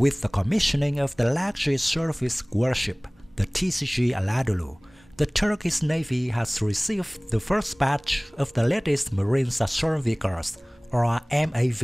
With the commissioning of the largest surface warship, the TCG Anadolu, the Turkish Navy has received the first batch of the latest Marine Submarine Vehicles, or MAV.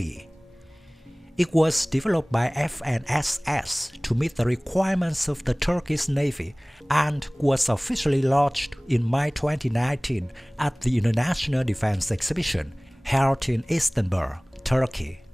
It was developed by FNSS to meet the requirements of the Turkish Navy and was officially launched in May 2019 at the International Defense Exhibition held in Istanbul, Turkey.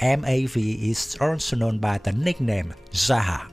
MAV is also known by the nickname Zaha.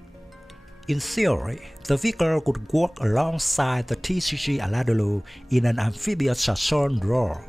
In theory, the vehicle could work alongside the TCG Anadolu in an amphibious assault role.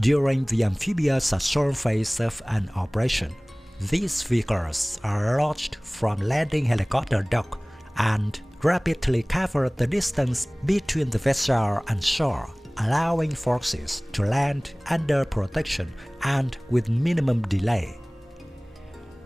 During the amphibious assault phase of an operation, these vehicles are launched from landing helicopter dock and rapidly cover the distance between the vessel and shore, allowing forces to land under protection and with minimum delay.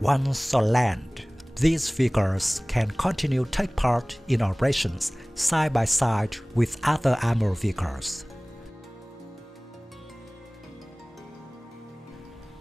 Once on land, these vehicles can continue to take part in operations side by side with other armored vehicles.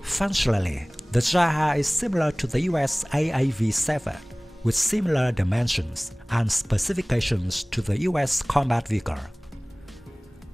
Functionally, the Zaha is similar to the US AAV-7 with similar dimensions and specifications to the US combat vehicle.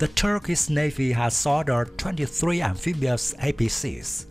The Turkish Navy has ordered 23 amphibious APCs.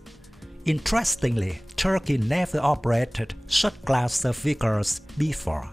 Interestingly, Turkey never operated such class of vehicles before.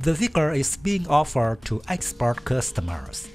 The vehicle is being offered to export customers.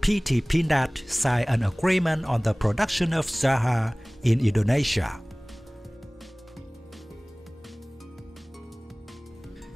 PT Pindad signed an agreement on the production of Zaha in Indonesia.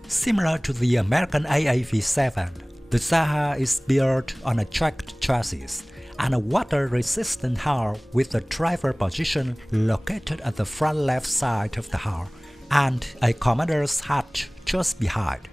Similar to the American AAV-7, the Zaha is built on a tracked chassis and a water-resistant hull with the driver position located at the front left side of the hull and a commander's hatch just behind.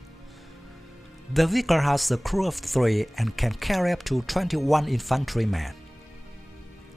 The vehicle has a crew of 3 and can carry up to 21 infantrymen.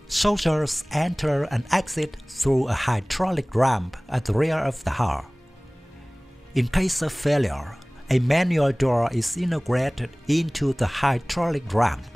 Soldiers enter and exit through a hydraulic ramp at the rear of the hull. In case of failure, a manual door is integrated into the hydraulic ramp.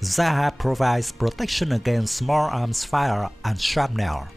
Zaha provides protection against small arms fire and shrapnel.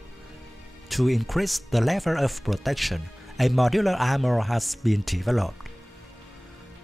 To increase the level of protection, a modular armor has been developed.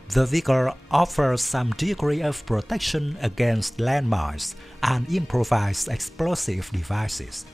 The vehicle offers some degree of protection against landmines and improvised explosive devices.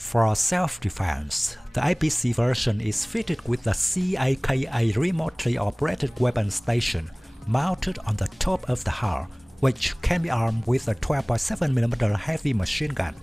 For self-defense, the APC version is fitted with the CAKA remotely operated weapon station mounted on the top of the hull, which can be armed with a 12.7mm heavy machine gun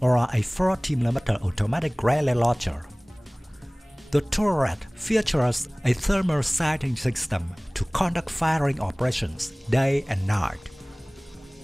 or a 40mm automatic grenade launcher. The turret features a thermal sighting system to conduct firing operations day and night.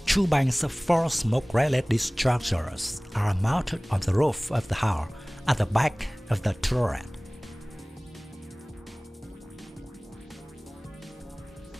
Two banks of four smoke grenade dischargers are mounted on the roof of the hull at the back of the turret.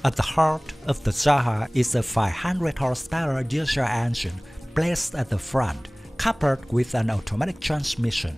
At the heart of the Zaha is a 500 horsepower diesel engine placed at the front, coupled with an automatic transmission.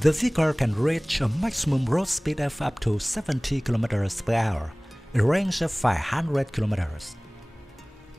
The vehicle can reach a maximum road speed of up to 70 km per hour, a range of 500 km.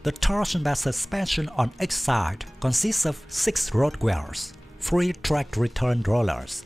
The torsion bar suspension on each side consists of 6 road wheels, 3 track return rollers,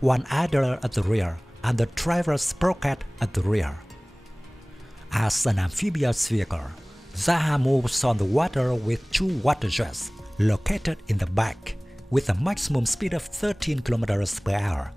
one idler at the rear, and the driver's sprocket at the rear. As an amphibious vehicle, Zaha moves on the water with two water jets located in the back with a maximum speed of 13 km per hour.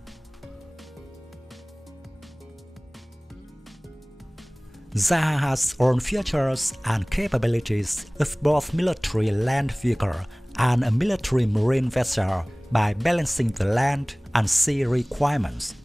Zaha has own features and capabilities of both military land vehicle and a military marine vessel by balancing the land and sea requirements.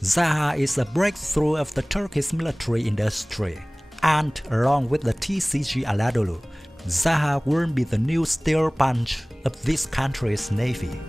Zaha is a breakthrough of the Turkish military industry, and along with the TCG Anadolu, Zaha will be the new steel punch of this country's navy.